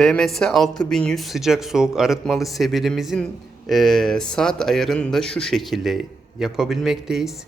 BMS 6100 sıcak soğuk arıtmalı sebilimizin e, saat ayarını da şu şekilde yapabilmekteyiz.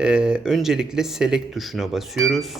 E, öncelikle select tuşuna basıyoruz.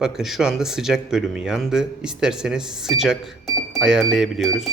Bakın şu anda sıcak bölümü yandı. İsterseniz sıcak ayarlayabiliyoruz.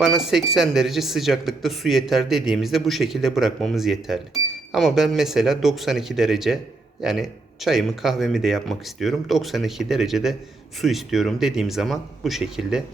Bana 80 derece sıcaklıkta su yeter dediğimizde bu şekilde bırakmamız yeterli. Ama ben mesela 92 derece yani çayımı kahvemi de yapmak istiyorum. 92 derecede su istiyorum dediğim zaman bu şekilde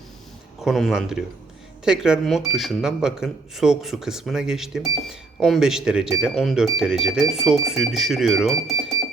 konumlandırıyorum. Tekrar mod tuşundan bakın soğuk su kısmına geçtim. 15 derecede 14 derecede soğuk suyu düşürüyorum.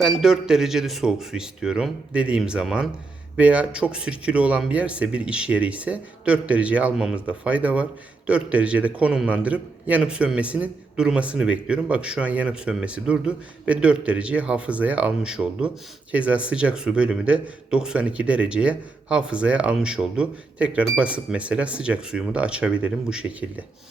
Ben 4 derecede soğuk su istiyorum dediğim zaman veya çok sirkülü olan bir yerse bir iş yeri ise 4 dereceye almamızda fayda var. 4 derecede konumlandırıp yanıp sönmesinin durmasını bekliyorum. Bak şu an yanıp sönmesi durdu ve 4 dereceye hafızaya almış oldu. Keza sıcak su bölümü de 92 dereceye hafızaya almış oldu. Tekrar basıp mesela sıcak suyumu da açabilirim bu şekilde.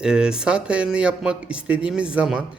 Ee, saat ayarını yapmak istediğimiz zaman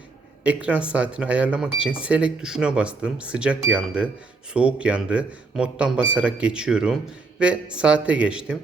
ekran saatini ayarlamak için select tuşuna bastım. Sıcak yandı, soğuk yandı. Moddan basarak geçiyorum ve saate geçtim.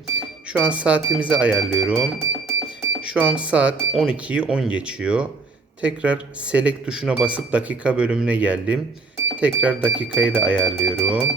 Şu an saatimizi ayarlıyorum. Şu an saat 12'yi 10 geçiyor. Tekrar select tuşuna basıp dakika bölümüne geldim. Tekrar dakikayı da ayarlıyorum.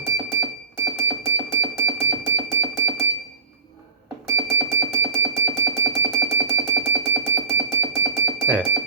Evet.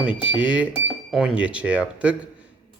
12 10 geçe yaptık.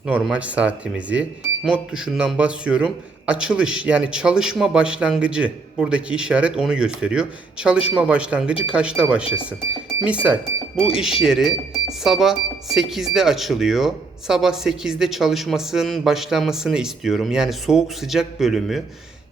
Normal saatimizi mod tuşundan basıyorum. Açılış yani çalışma başlangıcı buradaki işaret onu gösteriyor. Çalışma başlangıcı kaçta başlasın? Misal bu iş yeri sabah 8'de açılıyor. Sabah 8'de çalışmasının başlamasını istiyorum. Yani soğuk sıcak bölümü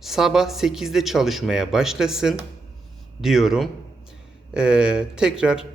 sabah 8'de çalışmaya başlasın diyorum. Ee, tekrar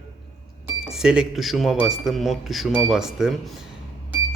Select tuşuma bastım, mod tuşuma bastım.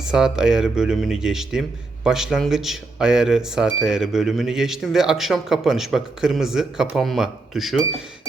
Saat ayarı bölümünü geçtim. Başlangıç ayarı, saat ayarı bölümünü geçtim ve akşam kapanış. Bak kırmızı kapanma tuşu.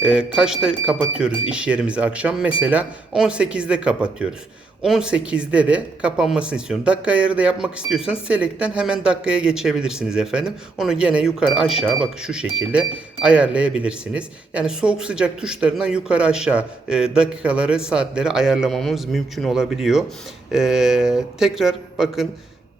Ee, kaçta kapatıyoruz iş yerimizi akşam? Mesela 18'de kapatıyoruz. 18'de de kapanmasını istiyorum. Dakika ayarı da yapmak istiyorsanız Select'ten hemen dakikaya geçebilirsiniz efendim. Onu gene yukarı aşağı bak şu şekilde ayarlayabilirsiniz. Yani soğuk sıcak tuşlarından yukarı aşağı e, dakikaları saatleri ayarlamamız mümkün olabiliyor. E, tekrar bakın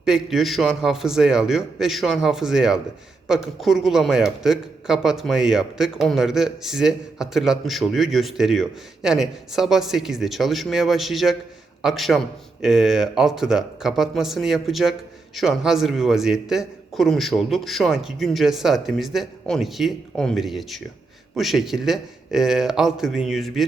bekliyor. Şu an hafızaya alıyor ve şu an hafızaya aldı. Bakın kurgulama yaptık, kapatmayı yaptık. Onları da size hatırlatmış oluyor, gösteriyor. Yani sabah 8'de çalışmaya başlayacak. Akşam e, 6'da kapatmasını yapacak. Şu an hazır bir vaziyette kurmuş olduk. Şu anki güncel saatimizde 12-11 geçiyor. Bu şekilde e, 6101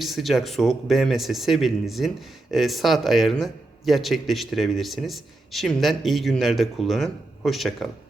sıcak soğuk BMS sebelinizin e, saat ayarını gerçekleştirebilirsiniz. Şimdiden iyi günlerde kullanın. Hoşçakalın.